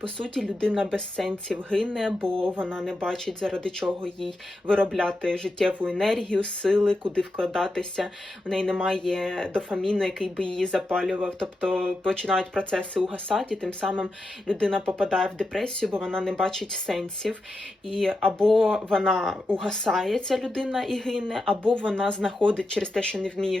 По суті, людина без сенсів гине, бо вона не бачить, заради чого їй виробляти життєву енергію, сили, куди вкладатися. В неї немає дофаміну, який би її запалював. Тобто починають процеси угасати, тим самим людина попадає в депресію, бо вона не бачить сенсів. І або вона угасає ця людина і гине, або вона знаходить через те, що не вміє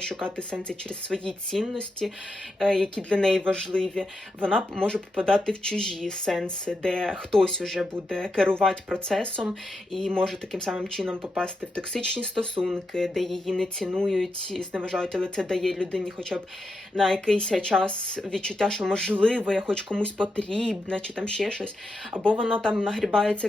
шукати сенси через свої цінності, е, які для неї важливі. Вона може попадати в чужі сенси, де хтось уже буде керувати процесом і може таким самим чином попасти в токсичні стосунки, де її не цінують і зневажають, але це дає людині, хоча б на якийсь час відчуття, що можливо, я хоч комусь потрібна, чи там ще щось, або вона там нагрібається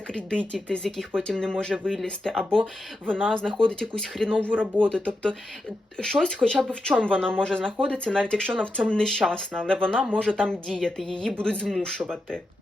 кредитів, з яких потім не може вилізти, або вона знаходить якусь хрінову роботу. Тобто е, щось, хоча б в чому вона може знаходитися, навіть якщо вона в цьому нещасна, але вона може там діяти, її будуть змушувати.